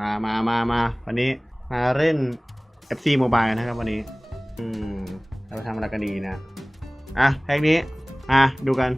มามามามาวันนี้มาเล่น FC Mobile นะครับวันนี้ อืมเราไปทำอะไรกันดีนะ อะแพ็กนี้ อะ ดูกัน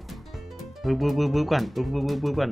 บึ๊บบึ๊บบึ๊บบึ๊บก่อนบึ๊บบึ๊บบึ๊บบึ๊บก่อน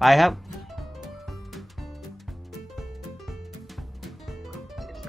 ไปครับ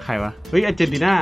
ใครวะ เฮ้ยอาร์เจนตินา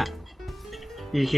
EK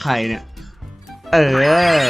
ใครเนี่ย เอ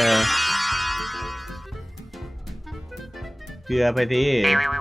อ เกลือไปดิ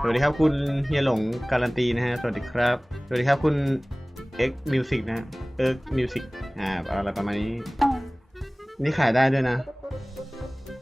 สวัสดีครับคุณเฮียหลงการันตีนะฮะ สวัสดีครับ สวัสดีครับคุณ X Music นะ X Music อ่าอะไรประมาณนี้ นี่ขายได้ด้วยนะ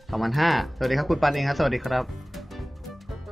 สองพันห้าสวัสดีครับคุณปันเองครับ สวัสดีครับ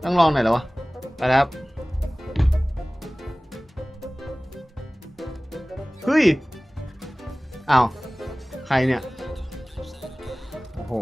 ต้องลองหน่อยแล้ววะไปครับ เฮ้ยอ้าวใครเนี่ย โอ้โห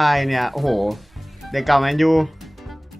ใคเนี่ย โอ้โห เด็กเก่าแมนยู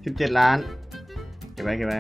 สิบเจ็ดล้าน เก็บไว้เก็บไว้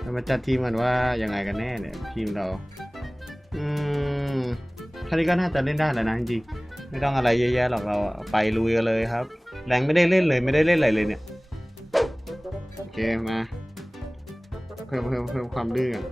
เรามาจัดทีมกันว่ายังไงกันแน่เนี่ย ทีมเรา อืมท่านี้ก็น่าจะเล่นได้แล้วนะจริงๆไม่ต้องอะไรเยอะแยะหรอกเราไปลุยกันเลยครับ แรงไม่ได้เล่นเลยไม่ได้เล่นอะไรเลยเนี่ย โอเคมาเพิ่มเพิ่มเพิ่มความดื้อก่อน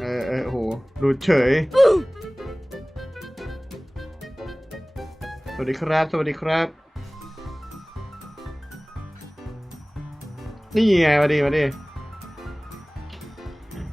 เออเออโอ้โหหลุดเฉย วัสดีครับ สวัสดีครับ นี่ไงมาดีมาดี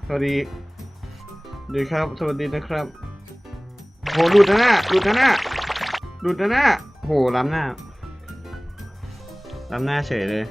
สวัสดีสวัสดีครับ สวัสดีนะครับโหหลุดนะหน้าหลุดนะหน้าหลุดนะหน้าโหล้ำหน้าล้ำหน้าเฉยเลย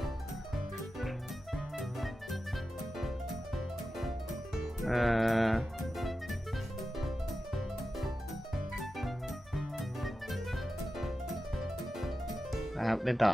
เล่นต่อ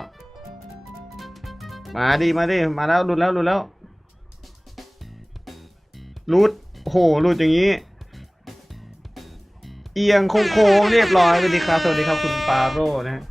มาดิมาดิมาแล้วหลุดแล้วหลุดแล้วหลุดโอ้โหหลุดอย่างนี้ เอียงโค้งเรียบร้อยสวัสดีครับสวัสดีครับคุณปาโร่นะฮะ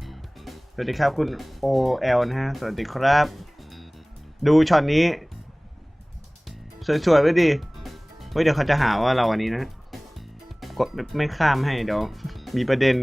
สวัสดีครับคุณ OL นะฮะสวัสดีครับ ดูช็อตนี้ สวยๆไว้ดิเฮ้ยเดี๋ยวเขาจะหาว่าเราอันนี้นะกดไม่ข้ามให้เดี๋ยวมีประเด็น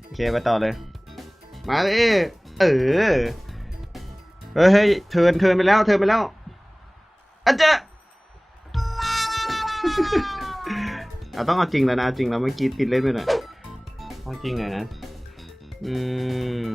โอเคไปต่อเลย มาเลยเออเฮ้ยเฮ้ยเทิร์นเทิร์นไปแล้วเทิร์นไปแล้วอาจจะเอาต้องเอาจริงแล้วนะเอาจริงแล้วเมื่อกี้ติดเล่นไปหน่อยเอาจริงหน่อยนะ อืม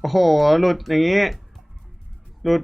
โอ้โห หลุดอย่างนี้ หลุด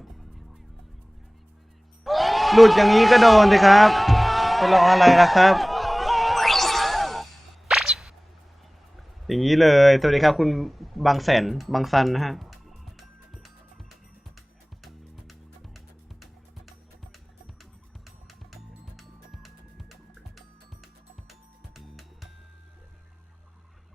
หลุดอย่างนี้ก็โดนสิครับ ไปรออะไรล่ะครับ อย่างนี้เลย สวัสดีครับคุณบางแสนบางซันนะฮะ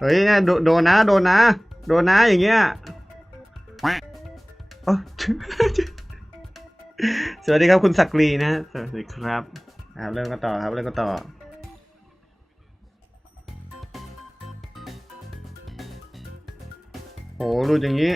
เฮ้ยเนี่ยโดนนะ โดนนะ โดนนะอย่างเงี้ย สวัสดีครับคุณศักรีนะสวัสดีครับอ่าเริ่มกันต่อครับเริ่มกันต่อโหรูดอย่างนี้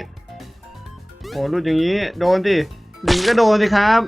โหรูดอย่างนี้ โดนสิหนึ่งก็โดนสิครับ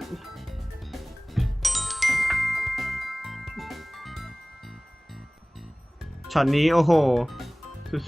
ช็อตนี้โอ้โห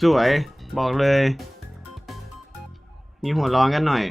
สวยๆบอกเลย มีหัวร้อนกันหน่อย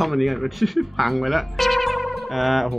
ซ่อมอันนี้กันพังไปแล้วเออโอ้โห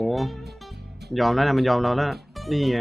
ยอมแล้วนะมันยอมเราแล้ว นี่ไง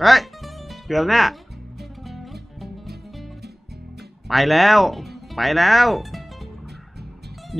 เฮ้ย เกือบแน่ไปแล้ว ไปแล้ว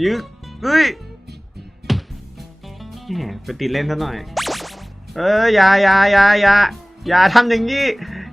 ยึกเฮ้ยไปติดเล่นซะหน่อย เอออย่าอย่าอย่าอย่า อย่าทำอย่างนี้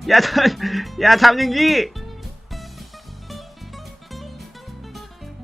อย่าทำอย่าทำอย่างนี้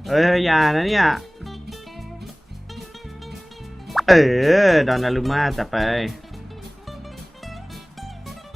เอ้ยอย่านะเนี่ย เออ ดอนนารุมาจับไป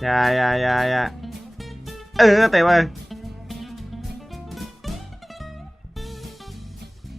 อย่าอย่าอย่าอย่าเออแต่ว่า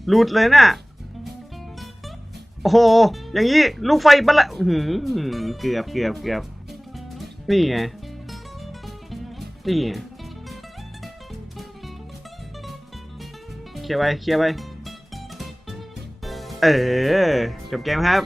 หลุดเลยน่ะโอ้โห อย่างนี้ ลูกไฟบัลละหือเกือบเกือบเกือบ นี่ไง นี่ไง เคลียร์ไป เคลียร์ไป เออ จบเกมครับ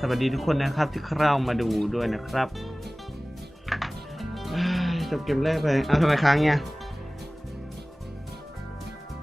สวัสดีทุกคนนะครับที่เข้ามาดูด้วยนะครับจบเกมแรกไป เอาทำไมค้างเนี่ย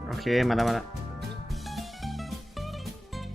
โอเค มาแล้วมาแล้ว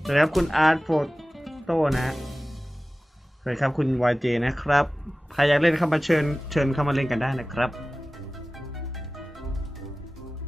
สวัสดีครับคุณอาร์ตโฟ โต้นะสวัสดีครับคุณ YJ นะครับ ใครอยากเล่นเข้ามาเชิญเชิญเข้ามาเล่นกันได้นะครับ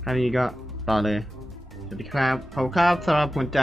ท่าวนี้ก็ต่อเลย สวัสดีครับขอบคุณครับสำหรับหัวใจ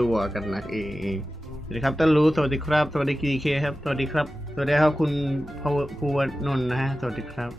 รัวๆกันนะเองสวัสดีครับต้นรู้สวัสดีครับ สวัสดีกีเคครับ สวัสดีครับ สวัสดีครับคุณภูภูวนนท์นะฮะ สวัสดีครับ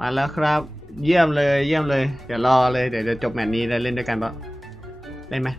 มาแล้วครับ เยี่ยมเลย เยี่ยมเลย เดี๋ยวรอเลย เดี๋ยวจะจบแมตช์นี้แล้วเล่นด้วยกันปะเล่นไหม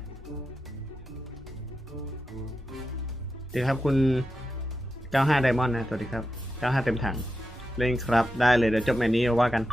ดีครับคุณ 95 ไดมอนด์นะสวัสดีครับ 95 เต็มถัง เล่นครับ ได้เลยเดี๋ยวจบแมตช์นี้ว่ากัน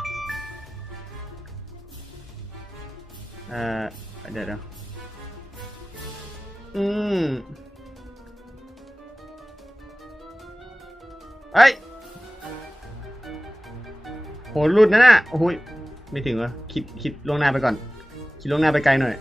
เอ่อ เดี๋ยวเดี๋ยวอืมเฮ้ยโหหลุดนะน่ะโอ้ยไม่ถึงวะคิดคิดล่วงหน้าไปก่อน คิดล่วงหน้าไปไกลหน่อย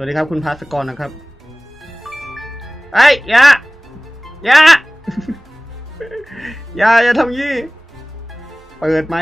วัสดีครับคุณพาสกรนะครับไอ้ยอย่ายาอย่าอย่าทำยี่ เปิดไหม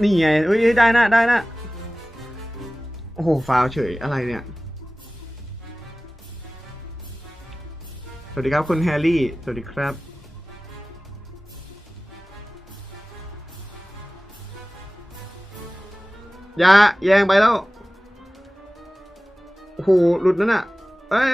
นี่ไงเอ้ยได้นะได้นะโอ้โหฟาวเฉยอะไรเนี่ย สวัสดีครับคุณแฮร์รี่ สวัสดีครับ ยาแยงไปแล้วโอ้โหหลุดนั่นน่ะเอ้ย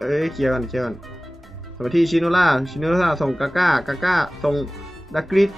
เอ้ยเคลียร์กันเคลียร์กันสวัสดีชิโนล่าชิโนล่าส่งกาก้ากาก้าส่งดักกริด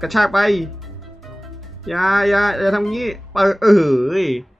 กระชากไปอย่าอย่าอย่าทำงี้เออเออ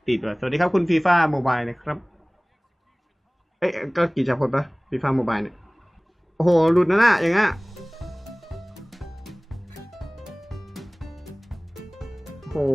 ติดว่ะสวัสดีครับคุณฟีฟ่าโมบายนะครับ เอ้ยก็กี่จับคนปะฟีฟ่าโมบายเนี่ย โอ้โห หลุดนะน่ะอย่างเงี้ย โอ้โห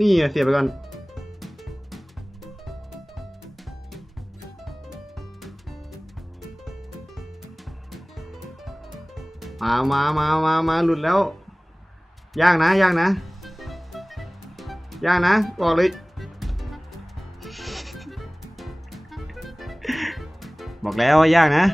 นี่เสียไปก่อน มามามามามาหลุดแล้ว ยากนะ ยากนะ ยากนะ บอกเลยบอกแล้วว่ายากนะ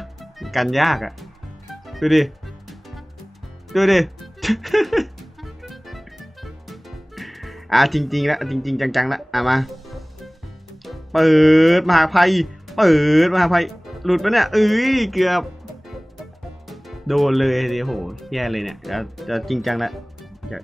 กันยากอะ่ะ ดูดิ ดูดิ อะจริงๆแล้วจริง ๆ จังๆแล้วอะมา เปิดมหาภัย เปิดมหาภัย หลุดปะเนี่ยเอ้ยเกือบ โดนเลยดิโหแย่เลยเนี่ยจะจะจริงจังแล้วจะ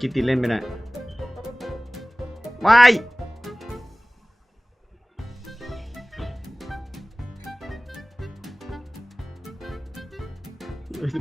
กิดติดเล่นไปหน่อยว้าย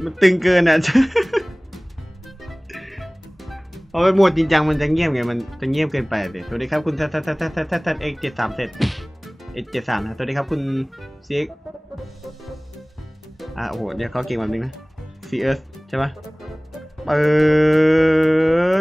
มันตึงเกินอะ พอไปหมวดจริงจังมันจะเงียบไงมันจะเงียบเกินไปเลยสวัสดีครับคุณทัททัททัททัททัททัทเอ็กเจ็ดสามเสร็จเอ็กเจ็ดสามนะสวัสดีครับคุณซีเอ็กอะโอ้โหเดี๋ยวเขาเก่งแบบนึงนะซีเอสใช่ปะเปิ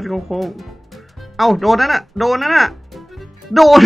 ดโค้งเอ้าโดนนั่นน่ะโดนนั่นน่ะโดน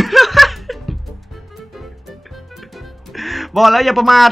บอกแล้วอย่าประมาท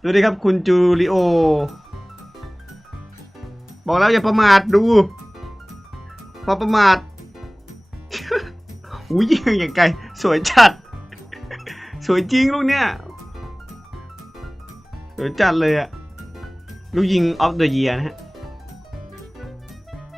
สวัสดีครับคุณจูริโอ บอกแล้วอย่าประมาทดู พอประมาทอุ้ยยิงอย่างไกล สวยจัด สวยจริงลูกเนี้ยสวยจัดเลยอะลูกยิงออฟเดอะเยียนะฮะ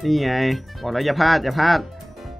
นี่ไง บอกแล้วอย่าพลาด อย่าพลาด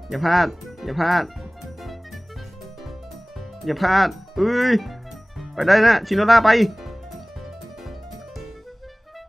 อย่าพลาด อย่าพลาด อย่าพลาดเอ้ย ไปได้นะ ชิโนล่าไป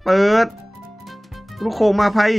เปิด ลูกโคมมาภัย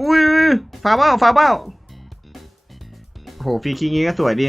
อุ้ยอุ้ยฝาเบ้าฝาเบ้าโอ้โหฟรีคิกงี้ก็สวยดี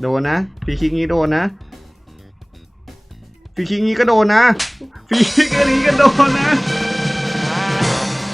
โดนนะฟรีคิกงี้โดนนะฟรีคิกงี้ก็โดนนะฟรีคิกอันนี้ก็โดนนะ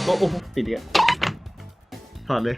โอ้โหติดอีกอะถอดเลย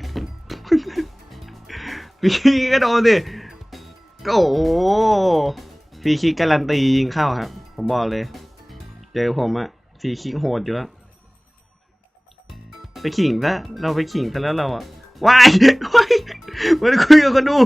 ฟรีคิกงี้ก็โดนสิก็โอ้โหฟรีคิกการันตียิงเข้าครับ ผมบอกเลย เจอผมอะฟรีคิกโหดอยู่แล้ว ขิงซะเราไปขิงซะแล้วเราอะวายว้ายมันคุยกับคนดู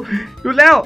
ดูแล้ว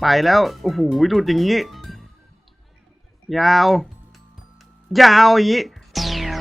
ไปแล้วโอ้โหดูดอย่างนี้ ยาว ยาวอย่างนี้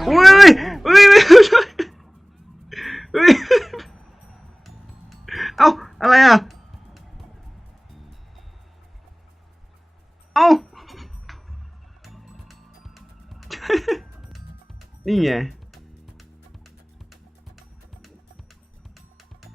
อุ้ยอุ้ยไม่ช่วยอุ้ยเอ้าอะไรอะเอ้า นี่ไง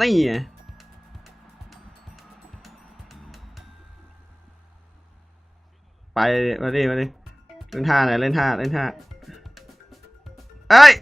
นี่ไงไปมาดิมาดิเล่นท่าไหนเล่นท่าเล่นท่าเอ้ย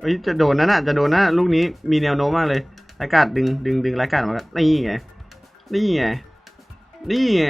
เอ้ยจะโดนนั่นน่ะจะโดนนะลูกนี้มีแนวโน้มมากเลยราการดึงดึงดึงราการออกมานี่ไงนี่ไงนี่ไง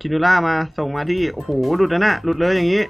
คินูล่ามาส่งมาที่โอ้โหหลุดแล้วนะหลุดเลยอย่างนี้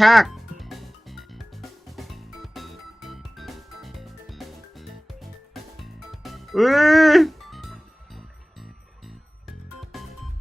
ชาก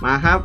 มาครับ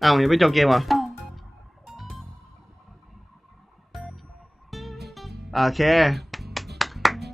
เอายังไม่จบเกมเหรอ โอเค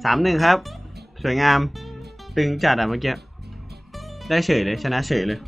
สามหนึ่งครับ สวยงาม ตึงจัดอะเมื่อกี้ ได้เฉยเลย ชนะเฉยเลย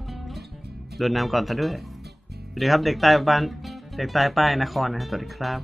โดนนำก่อนซะด้วยสวัสดีครับเด็กใต้บ้าน เด็กใต้ป้ายนครนะสวัสดีครับ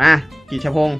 มากีชพงศ์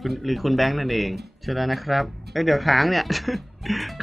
คุณหรือคุณแบงค์นั่นเองเชิญแล้วนะครับเอ้ยเดี๋ยวค้างเนี่ย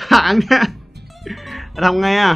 ค้างเนี่ยทำไงอะ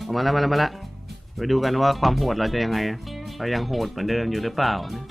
เอามาแล้วมาแล้วมาแล้วไปดูกันว่าความโหดเราจะยังไง เรายังโหดเหมือนเดิมอยู่หรือเปล่านะ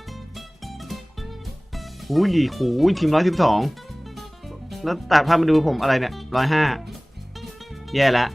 หูยหูยทีมร้อยสิบสองแล้วตัดภาพมาดูผมอะไรเนี่ยร้อยห้าแย่แล้ว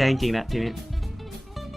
แย่จริงๆแล้วทีนี้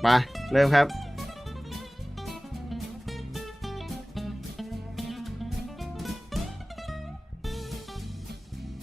มาเริ่มครับ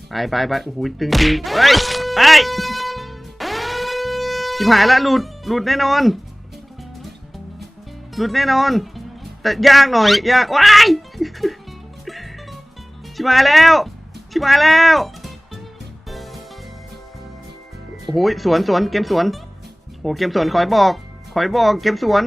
ไปไปไปโอ้โหตึงจริงเฮ้ยไปชิบหายละหลุดหลุดแน่นอน หลุดแน่นอน แต่ยากหน่อยยากว้ายชิบหายแล้ว ชิบหายแล้วโอ้โหสวนสวนเกมสวนโอ้โหเกมสวนคอยบอกคอยบอกเกมสวน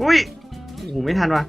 อุ้ยโอ้โหไม่ทันวะ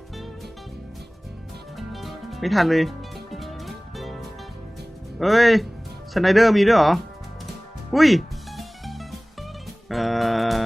ไม่ทันเลยเอ้ยสไนเดอร์มีด้วยเหรออุ้ยเออ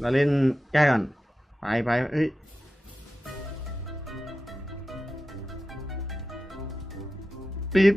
เราเล่นแก้ก่อน ไปไปเอ้ยปิด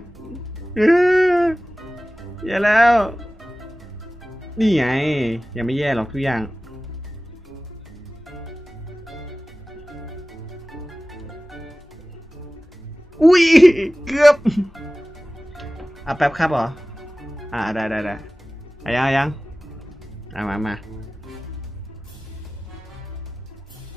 เออ แย่แล้ว นี่ไง ยังไม่แย่หรอกทุกอย่าง อุ้ย เกือบ อะแป๊บครับเหรอ อ่าได้ได้ได้อะยังอะยังอะมามา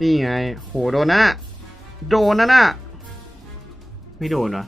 นี่ไง โห โดนนะ โดนนะน่ะ ไม่โดนเหรอ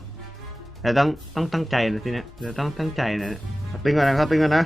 แต่ต้องต้องตั้งใจเลยทีเนี้ยเดี๋ยวต้องตั้งใจนะตึงก่อนนะครับตึงก่อนนะ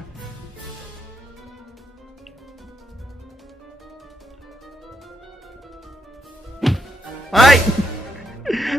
ไป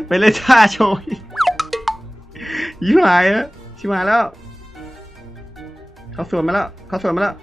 ไปเล่นท่าโชว์อีกยิ้มหายแล้วชิมหายแล้ว เขาสวนมาแล้ว เขาสวนมาแล้ว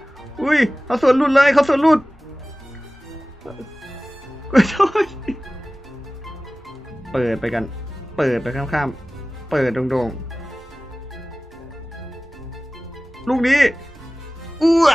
อุ้ย เขาสวนหลุดเลย เขาสวนหลุดกูโทษเปิดไปกัน เปิดไปข้ามๆ เปิดโด่งๆ ลูกนี้อ้ว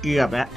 เกือบแล้ว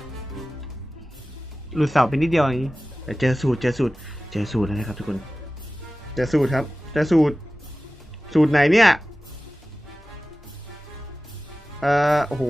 หลุดเสาไปนิดเดียวอย่างนี้แต่เจอสูตรเจอสูตรเจอสูตรแล้วนะครับทุกคน เจอสูตรครับ เจอสูตร สูตรไหนเนี่ย เอ่อโอ้โห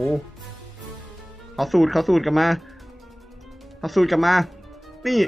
เขาสูตรเขาสูตรกลับมาเขาสูตรกลับมา นี่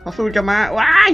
เขาสูตรกลับมา ว้าย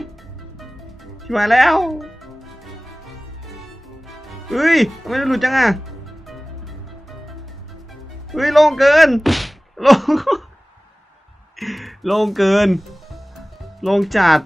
ชิหายแล้วเฮ้ยทำไมหลุดจังอะเฮ้ยลงเกินลงลงเกินลงจัด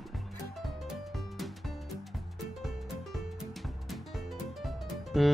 อื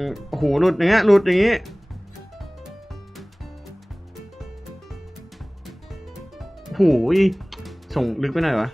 มโอ้โหหลุดอย่างเงี้ยหลุดอย่างงี้โอ้โหส่งลึกไปหน่อยวะ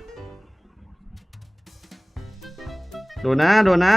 โดนนะโดนนะ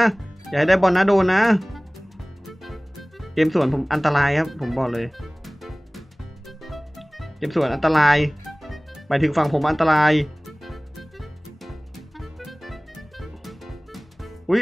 อย่าให้ได้บอลนะโดนนะเกมสวนผมอันตรายครับ ผมบอกเลยเกมสวนอันตรายหมายถึงฝั่งผมอันตรายอุ้ย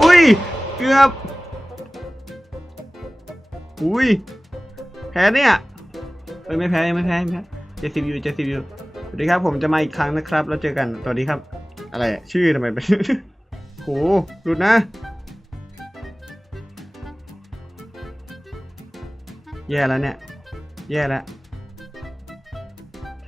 อุ้ยเกือบอุ้ยแพ้เนี่ยเอ้ยไม่แพ้ไม่แพ้ไม่แพ้เจสิบยูเจสิบยู สวัสดีครับผมจะมาอีกครั้งนะครับ แล้วเจอกันสวัสดีครับ อะไรอะชื่อทำไมเป็น โหหลุดนะ แย่แล้วเนี่ย แย่แล้ว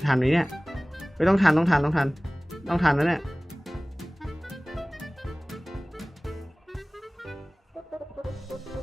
ทันไหมเนี่ยไม่ต้องทันต้องทันต้องทัน ต้องทันแล้วเนี่ย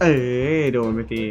เออโดนไปที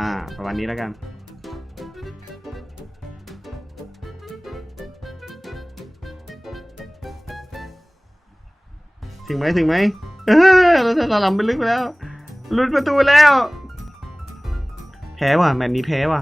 อ่า ประมาณนี้แล้วกันถึงไหมถึงไหมเออเราจะลำไปลึกไปแล้วลุดประตูแล้ว แพ้ว่ะ แมตช์นี้แพ้ว่ะ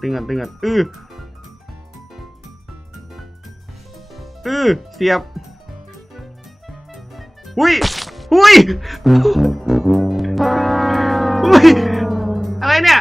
ตึงกันตึงกันอืออือเสียบหุ้ย หุยหุยอะไรเนี่ย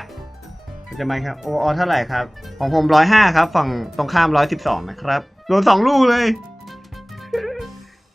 จะมาครับ โออเท่าไหร่ครับ ของผมร้อยห้าครับ ฝั่งตรงข้ามร้อยสิบสองนะครับ โดนสองลูกเลย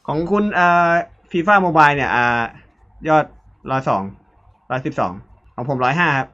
ของคุณเอ่อฟีฟ่าโมบายเนี่ย อ่า ยอดร้อยสองร้อยสิบสองของผมร้อยห้าครับ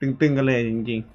ตึงๆกันเลยจริง ๆ